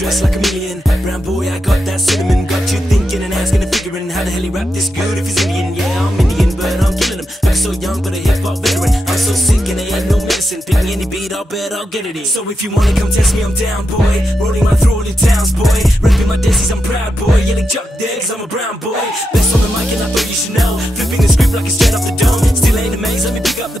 dressed like a million. Brown boy, I got that cinnamon. Got you thinking and asking and figuring how the hell he rap this good if he's Indian. Yeah, I'm Indian, but I'm killing him. Looking so young, but a hip hop veteran. I'm so sick and there ain't no medicine. Pick me any beat, I'll bet I'll get it in. So if you wanna come test me, I'm down, boy. Rolling my through all in towns, boy. Rapping my Desis, I'm proud, boy. Yelling chak de, I'm a brown boy. Best on the mic, and I thought you should know. Flipping the script like it's straight off the dome. Still ain't amazed, let me pick up the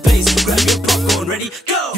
pace.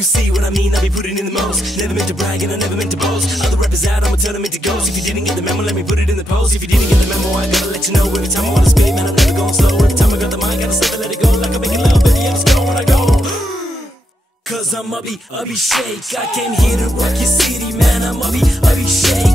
You see what I mean? I be putting in the most. Never meant to brag, and I never meant to boast. Other rappers out, I'ma turn them into ghosts. If you didn't get the memo, let me put it in the post. If you didn't get the memo, I gotta let you know. Every time I wanna spit, man, I'm never going slow. Every time I got the mic, gotta stop and let it go. Like I'm making love, baby, yeah, let's go when I go. Cause I'm Abhi, Abhishek I came here to rock your city, man I'm Abhi, Abhishek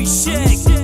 We shake.